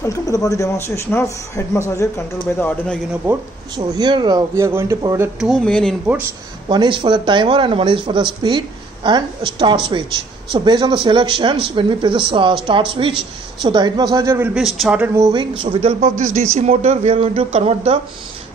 Welcome to the body demonstration of head massager controlled by the Arduino Uno board. So here uh, we are going to provide the two main inputs. One is for the timer and one is for the speed and start switch. So based on the selections, when we press the uh, start switch, so the head massager will be started moving. So with the help of this DC motor, we are going to convert the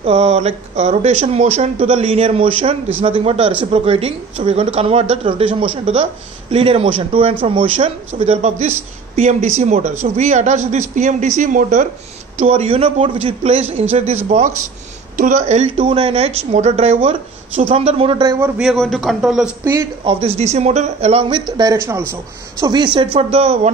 uh, like uh, rotation motion to the linear motion. This is nothing but uh, reciprocating. So we're going to convert that rotation motion to the linear motion, to and from motion. So with the help of this PMDC motor. So we attach this PMDC motor to our Uno board, which is placed inside this box through the L298 motor driver. So from that motor driver, we are going to control the speed of this DC motor along with direction also. So we set for the one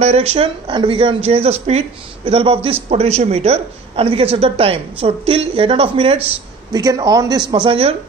direction and we can change the speed with the help of this potentiometer and we can set the time. So till 8.5 minutes, we can on this massager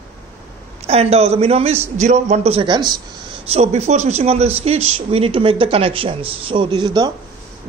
and uh, the minimum is 0 1 2 seconds. So before switching on the switch, we need to make the connections. So this is the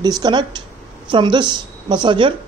disconnect from this massager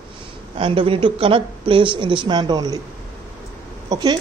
and we need to connect place in this mount only. Okay?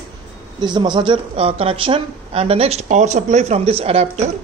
This is the massager uh, connection and the next power supply from this adapter.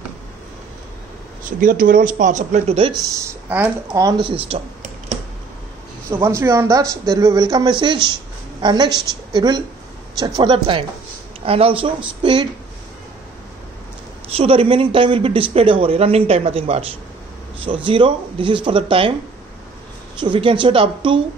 So give the 12 volts power supply to this and on the system. So once we on that there will be a welcome message and next it will check for the time. And also speed so the remaining time will be displayed over here running time nothing but. So 0 this is for the time. So we can set up to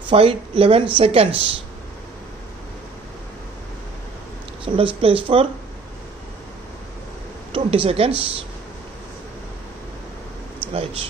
5 11 seconds. So let's place for 20 seconds. Right.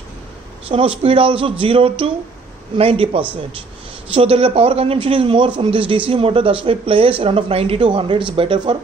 So now speed also 0 to 90 percent. So there is a power consumption is more from this dc motor that's why place around of 90 to 100 is better for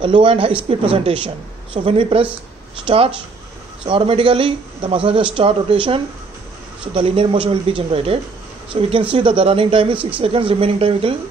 a low and high speed presentation so when we press start so automatically the massager start rotation so the linear motion will be generated. So we can see that the running time is 6 seconds remaining time will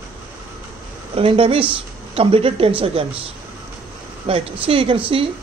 running time is completed 10 seconds. Right. See you can see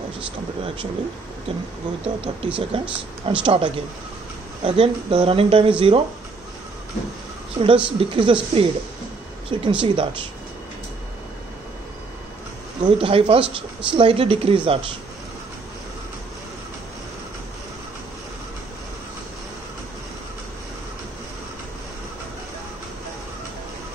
oh, this is completed actually. You can go with the 30 seconds and start again. Again the running time is 0 so let us decrease the speed so you can see that. Go with high first slightly decrease that.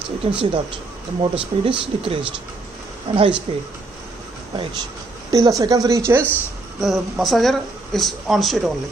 So you can see that the motor speed is decreased and high speed. Right. Till the seconds reaches the massager is on state only.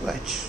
Right.